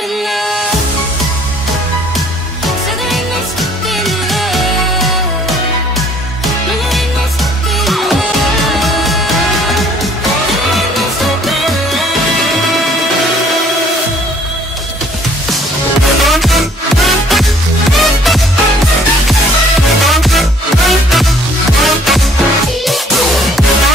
in love.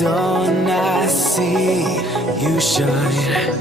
don't I see you shine?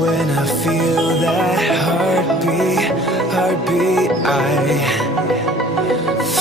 When I feel that heartbeat, heartbeat, I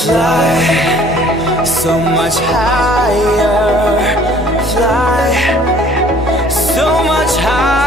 fly so much higher, fly so much higher.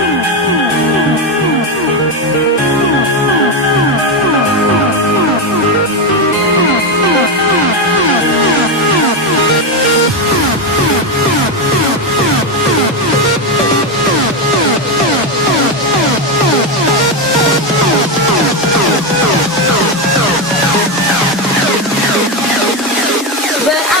but I